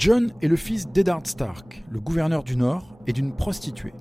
John est le fils d'Eddard Stark, le gouverneur du Nord, et d'une prostituée.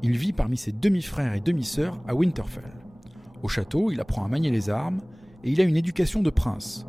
Il vit parmi ses demi-frères et demi-sœurs à Winterfell. Au château, il apprend à manier les armes et il a une éducation de prince,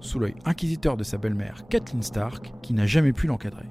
sous l'œil inquisiteur de sa belle-mère Kathleen Stark, qui n'a jamais pu l'encadrer.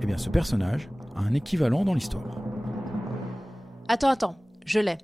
Eh bien, ce personnage a un équivalent dans l'histoire. Attends, attends, je l'ai.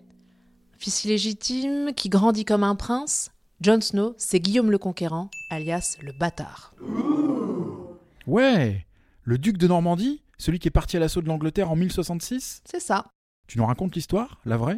Fils illégitime qui grandit comme un prince, Jon Snow, c'est Guillaume le Conquérant, alias le bâtard. Ouais Le duc de Normandie Celui qui est parti à l'assaut de l'Angleterre en 1066 C'est ça. Tu nous racontes l'histoire, la vraie?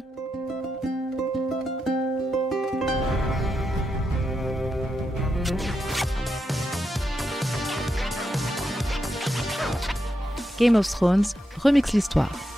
Game of Thrones remix l'histoire.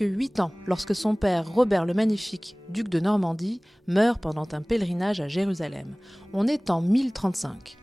Que 8 ans lorsque son père, Robert le Magnifique, duc de Normandie, meurt pendant un pèlerinage à Jérusalem. On est en 1035.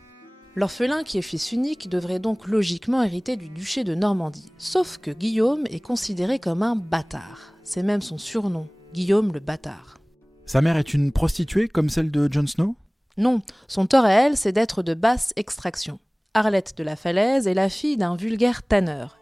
L'orphelin, qui est fils unique, devrait donc logiquement hériter du duché de Normandie. Sauf que Guillaume est considéré comme un bâtard. C'est même son surnom, Guillaume le bâtard. Sa mère est une prostituée comme celle de Jon Snow? Non, son tort à elle, c'est d'être de basse extraction. Arlette de la Falaise est la fille d'un vulgaire tanneur.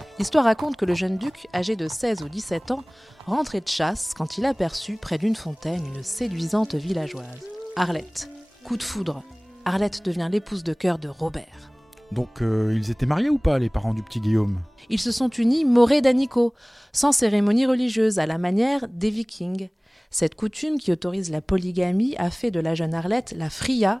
L'histoire raconte que le jeune duc, âgé de 16 ou 17 ans, rentrait de chasse quand il aperçut près d'une fontaine une séduisante villageoise. Arlette. Coup de foudre. Arlette devient l'épouse de cœur de Robert. Donc euh, ils étaient mariés ou pas, les parents du petit Guillaume? Ils se sont unis morés d'Anico, sans cérémonie religieuse, à la manière des Vikings. Cette coutume qui autorise la polygamie a fait de la jeune Arlette la fria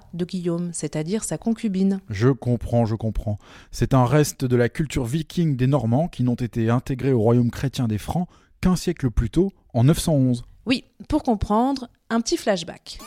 de Guillaume, c'est-à-dire sa concubine. Je comprends, je comprends. C'est un reste de la culture viking des Normands qui n'ont été intégrés au royaume chrétien des Francs qu'un siècle plus tôt, en 911. Oui, pour comprendre, un petit flashback.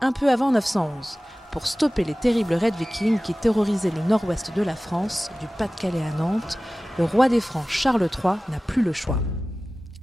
Un peu avant 911, pour stopper les terribles raids vikings qui terrorisaient le nord-ouest de la France, du Pas-de-Calais à Nantes, le roi des Francs Charles III n'a plus le choix.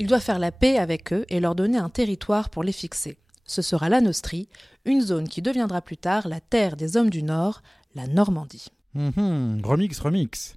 Il doit faire la paix avec eux et leur donner un territoire pour les fixer. Ce sera la Nostrie, une zone qui deviendra plus tard la terre des hommes du Nord, la Normandie. Mhm, remix, remix.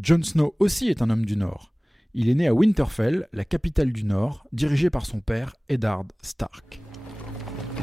Jon Snow aussi est un homme du Nord. Il est né à Winterfell, la capitale du Nord, dirigé par son père, Eddard Stark.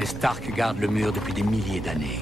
Les Stark gardent le mur depuis des milliers d'années.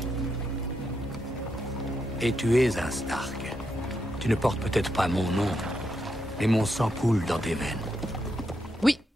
Et tu es un Stark. Tu ne portes peut-être pas mon nom, mais mon sang coule dans tes veines.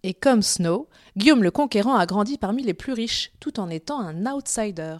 Et comme Snow, Guillaume le Conquérant a grandi parmi les plus riches, tout en étant un outsider.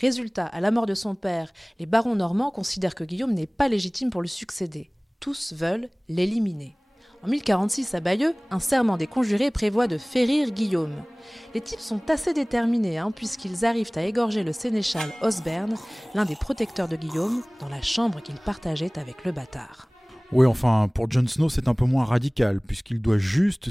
Résultat, à la mort de son père, les barons normands considèrent que Guillaume n'est pas légitime pour le succéder. Tous veulent l'éliminer. En 1046, à Bayeux, un serment des conjurés prévoit de férir Guillaume. Les types sont assez déterminés, hein, puisqu'ils arrivent à égorger le sénéchal Osberne, l'un des protecteurs de Guillaume, dans la chambre qu'il partageait avec le bâtard. Oui, enfin, pour Jon Snow, c'est un peu moins radical, puisqu'il doit juste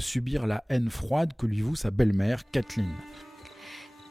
subir la haine froide que lui voue sa belle-mère, Kathleen.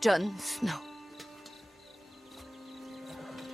Jon Snow.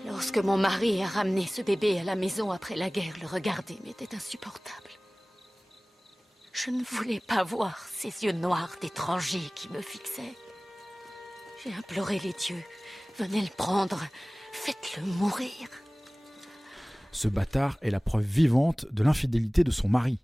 Lorsque mon mari a ramené ce bébé à la maison après la guerre, le regarder m'était insupportable. Je ne voulais pas voir ces yeux noirs d'étranger qui me fixaient. J'ai imploré les dieux. Venez le prendre. Faites-le mourir. Ce bâtard est la preuve vivante de l'infidélité de son mari.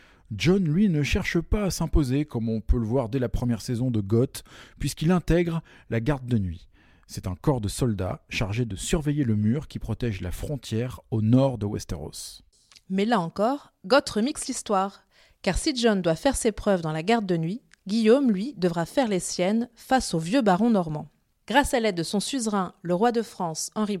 John, lui, ne cherche pas à s'imposer, comme on peut le voir dès la première saison de Goth, puisqu'il intègre la garde de nuit. C'est un corps de soldats chargé de surveiller le mur qui protège la frontière au nord de Westeros. Mais là encore, Goth remixe l'histoire. Car si John doit faire ses preuves dans la garde de nuit, Guillaume, lui, devra faire les siennes face au vieux baron normand. Grâce à l'aide de son suzerain, le roi de France Henri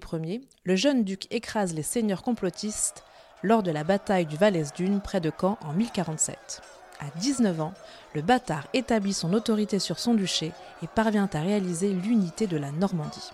Ier, le jeune duc écrase les seigneurs complotistes lors de la bataille du Valais-Dune près de Caen en 1047. À 19 ans, le bâtard établit son autorité sur son duché et parvient à réaliser l'unité de la Normandie.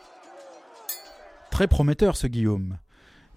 Très prometteur ce Guillaume.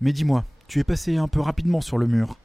Mais dis-moi, tu es passé un peu rapidement sur le mur.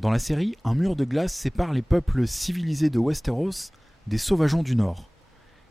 Dans la série, un mur de glace sépare les peuples civilisés de Westeros des sauvageons du Nord.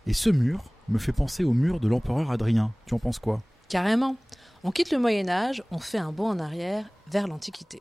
Et ce mur me fait penser au mur de l'empereur Adrien. Tu en penses quoi? Carrément. On quitte le Moyen Âge, on fait un bond en arrière vers l'Antiquité.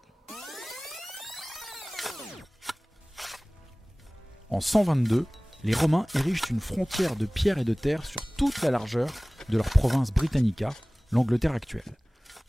En 122, les Romains érigent une frontière de pierre et de terre sur toute la largeur de leur province Britannica, l'Angleterre actuelle.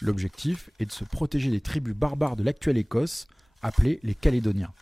L'objectif est de se protéger des tribus barbares de l'actuelle Écosse, appelées les Calédoniens.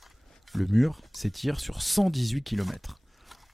Le mur s'étire sur 118 km.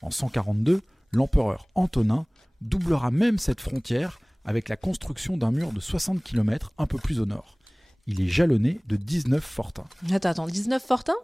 En 142, l'empereur Antonin doublera même cette frontière avec la construction d'un mur de 60 km un peu plus au nord. Il est jalonné de 19 fortins. Attends, attends, 19 fortins?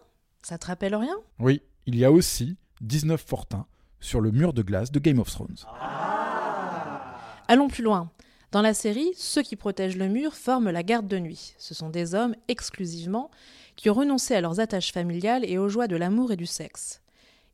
Ça te rappelle rien? Oui, il y a aussi 19 fortins sur le mur de glace de Game of Thrones. Allons plus loin. Dans la série, ceux qui protègent le mur forment la garde de nuit. Ce sont des hommes exclusivement qui ont renoncé à leurs attaches familiales et aux joies de l'amour et du sexe.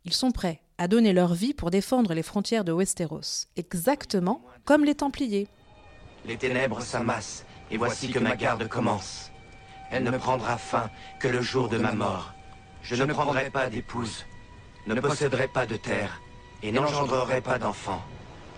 Ils sont prêts à donner leur vie pour défendre les frontières de Westeros, exactement comme les Templiers. Les ténèbres s'amassent, et voici que ma garde commence. Elle ne prendra fin que le jour de ma mort. Je ne prendrai pas d'épouse, ne posséderai pas de terre, et n'engendrerai pas d'enfants.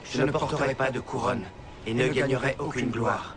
Je ne porterai pas de couronne, et ne gagnerai aucune gloire.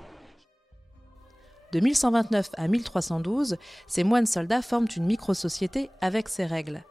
De 1129 à 1312, ces moines soldats forment une micro-société avec ses règles.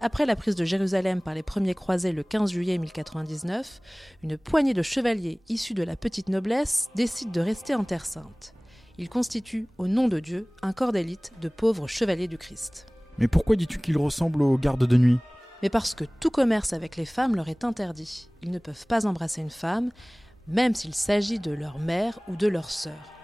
Après la prise de Jérusalem par les premiers croisés le 15 juillet 1099, une poignée de chevaliers issus de la petite noblesse décide de rester en Terre sainte. Ils constituent, au nom de Dieu, un corps d'élite de pauvres chevaliers du Christ. Mais pourquoi dis-tu qu'ils ressemblent aux gardes de nuit? Mais parce que tout commerce avec les femmes leur est interdit. Ils ne peuvent pas embrasser une femme, même s'il s'agit de leur mère ou de leur sœur.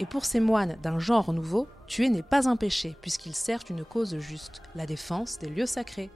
Et pour ces moines d'un genre nouveau, tuer n'est pas un péché, puisqu'ils servent une cause juste, la défense des lieux sacrés.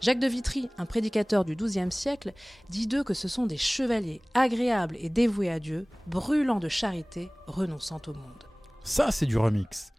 Jacques de Vitry, un prédicateur du XIIe siècle, dit d'eux que ce sont des chevaliers agréables et dévoués à Dieu, brûlant de charité, renonçant au monde. Ça, c'est du remix.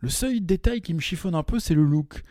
Le seul détail qui me chiffonne un peu, c'est le look.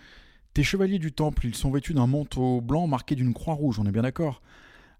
Tes chevaliers du temple, ils sont vêtus d'un manteau blanc marqué d'une croix rouge, on est bien d'accord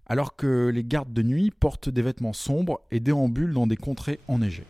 Alors que les gardes de nuit portent des vêtements sombres et déambulent dans des contrées enneigées.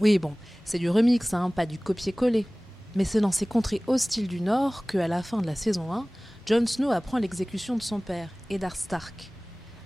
Oui, bon, c'est du remix, hein, pas du copier-coller. Mais c'est dans ces contrées hostiles du Nord que, à la fin de la saison 1, Jon Snow apprend l'exécution de son père, Eddard Stark.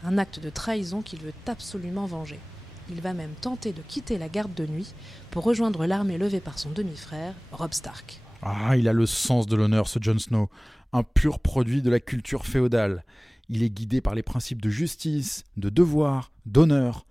Un acte de trahison qu'il veut absolument venger. Il va même tenter de quitter la garde de nuit pour rejoindre l'armée levée par son demi-frère, Robb Stark. Ah, il a le sens de l'honneur, ce Jon Snow. Un pur produit de la culture féodale. Il est guidé par les principes de justice, de devoir, d'honneur.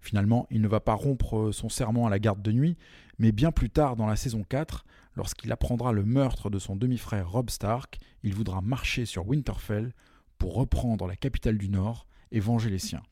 Finalement, il ne va pas rompre son serment à la garde de nuit, mais bien plus tard dans la saison 4, lorsqu'il apprendra le meurtre de son demi-frère Robb Stark, il voudra marcher sur Winterfell pour reprendre la capitale du Nord et venger les siens.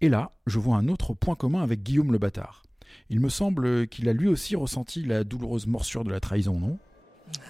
Et là, je vois un autre point commun avec Guillaume le Bâtard. Il me semble qu'il a lui aussi ressenti la douloureuse morsure de la trahison, non?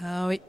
Ah oui.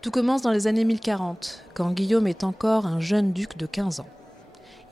Tout commence dans les années 1040, quand Guillaume est encore un jeune duc de 15 ans.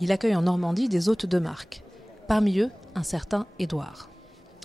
Il accueille en Normandie des hôtes de marque, parmi eux un certain Édouard.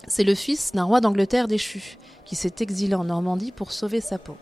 C'est le fils d'un roi d'Angleterre déchu, qui s'est exilé en Normandie pour sauver sa peau.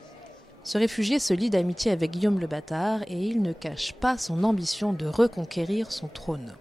Ce réfugié se lie d'amitié avec Guillaume le Bâtard et il ne cache pas son ambition de reconquérir son trône.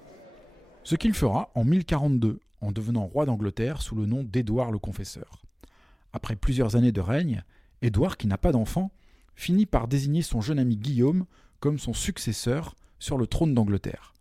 Ce qu'il fera en 1042, en devenant roi d'Angleterre sous le nom d'Édouard le Confesseur. Après plusieurs années de règne, Édouard, qui n'a pas d'enfant, finit par désigner son jeune ami Guillaume comme son successeur sur le trône d'Angleterre.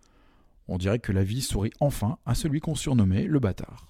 On dirait que la vie sourit enfin à celui qu'on surnommait le bâtard.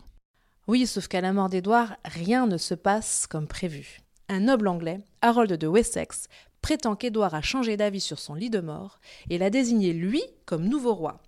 Oui, sauf qu'à la mort d'Édouard, rien ne se passe comme prévu. Un noble anglais, Harold de Wessex, prétend qu'Édouard a changé d'avis sur son lit de mort et l'a désigné lui comme nouveau roi.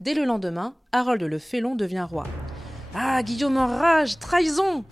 Dès le lendemain, Harold le Félon devient roi. Ah, Guillaume enrage, trahison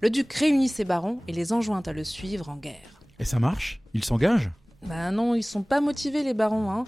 Le duc réunit ses barons et les enjoint à le suivre en guerre. Et ça marche? Ils s'engagent Ben non, ils sont pas motivés les barons. Hein.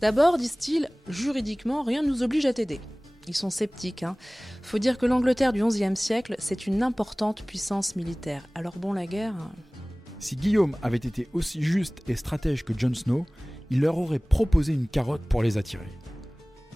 D'abord, disent-ils, juridiquement, rien ne nous oblige à t'aider. Ils sont sceptiques. Hein. Faut dire que l'Angleterre du XIe siècle, c'est une importante puissance militaire. Alors bon, la guerre. hein. Si Guillaume avait été aussi juste et stratège que Jon Snow, il leur aurait proposé une carotte pour les attirer.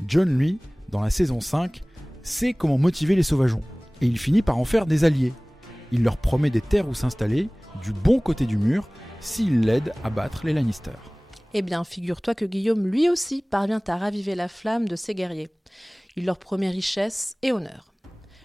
Jon, lui, dans la saison 5, sait comment motiver les sauvageons, et il finit par en faire des alliés. Il leur promet des terres où s'installer, du bon côté du mur, s'ils l'aident à battre les Lannister. Eh bien, figure-toi que Guillaume, lui aussi, parvient à raviver la flamme de ses guerriers. Il leur promet richesse et honneur.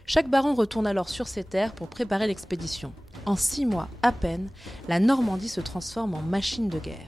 Chaque baron retourne alors sur ses terres pour préparer l'expédition. En six mois à peine, la Normandie se transforme en machine de guerre.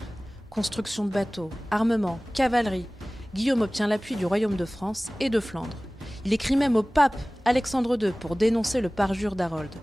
Construction de bateaux, armement, cavalerie. Guillaume obtient l'appui du royaume de France et de Flandre. Il écrit même au pape Alexandre II pour dénoncer le parjure d'Harold.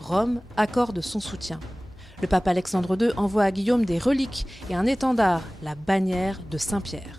Rome accorde son soutien. Le pape Alexandre II envoie à Guillaume des reliques et un étendard, la bannière de Saint-Pierre.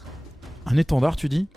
Un étendard, tu dis?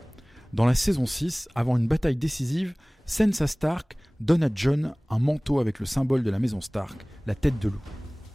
Dans la saison 6, avant une bataille décisive, Sansa Stark donne à John un manteau avec le symbole de la maison Stark, la tête de loup.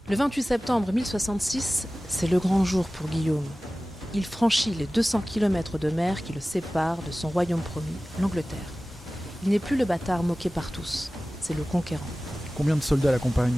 Le 28 septembre 1066, c'est le grand jour pour Guillaume. Il franchit les 200 km de mer qui le séparent de son royaume promis, l'Angleterre. Il n'est plus le bâtard moqué par tous, c'est le conquérant. Combien de soldats l'accompagnent?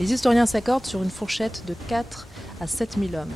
Les historiens s'accordent sur une fourchette de 4 à 7 000 hommes.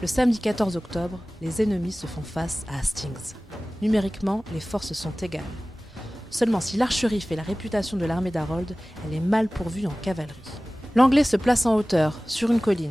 Le samedi 14 octobre, les ennemis se font face à Hastings. Numériquement, les forces sont égales. Seulement si l'archerie fait la réputation de l'armée d'Harold, elle est mal pourvue en cavalerie. L'Anglais se place en hauteur, sur une colline.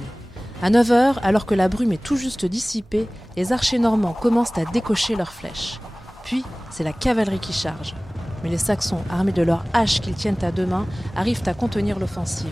À 9 heures, alors que la brume est tout juste dissipée, les archers normands commencent à décocher leurs flèches. Puis, c'est la cavalerie qui charge. Mais les Saxons, armés de leurs haches qu'ils tiennent à deux mains, arrivent à contenir l'offensive.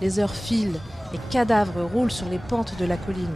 Les heures filent, les cadavres roulent sur les pentes de la colline.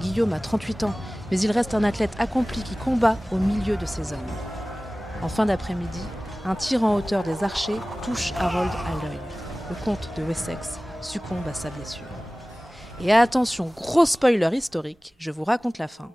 Guillaume a 38 ans, mais il reste un athlète accompli qui combat au milieu de ses hommes. En fin d'après-midi, un tir en hauteur des archers touche Harold à l'œil. Le comte de Wessex succombe à sa blessure. Et attention, gros spoiler historique, je vous raconte la fin.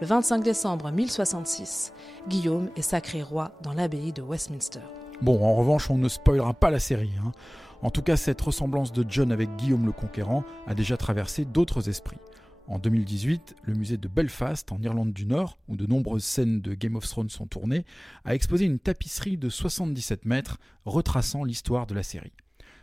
Le 25 décembre 1066, Guillaume est sacré roi dans l'abbaye de Westminster. Bon, en revanche, on ne spoilera pas la série. hein. En tout cas, cette ressemblance de John avec Guillaume le Conquérant a déjà traversé d'autres esprits. En 2018, le musée de Belfast, en Irlande du Nord, où de nombreuses scènes de Game of Thrones sont tournées, a exposé une tapisserie de 77 mètres retraçant l'histoire de la série.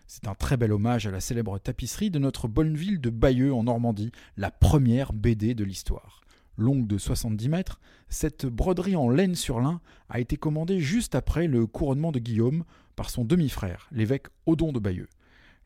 C'est un très bel hommage à la célèbre tapisserie de notre bonne ville de Bayeux en Normandie, la première BD de l'histoire. Longue de 70 mètres, cette broderie en laine sur lin a été commandée juste après le couronnement de Guillaume par son demi-frère, l'évêque Odon de Bayeux.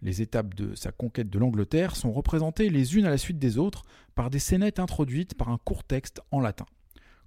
Les étapes de sa conquête de l'Angleterre sont représentées les unes à la suite des autres par des scénettes introduites par un court texte en latin,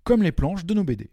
comme les planches de nos BD.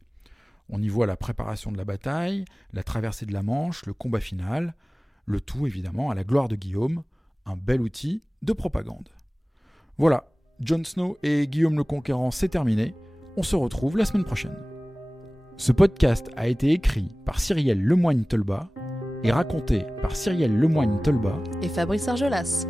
On y voit la préparation de la bataille, la traversée de la Manche, le combat final, le tout évidemment à la gloire de Guillaume, un bel outil de propagande. Voilà, Jon Snow et Guillaume le Conquérant, c'est terminé. On se retrouve la semaine prochaine. Ce podcast a été écrit par Cyrielle Lemoigne-Tolba et raconté par Cyrielle Lemoigne-Tolba Et Fabrice Argelas.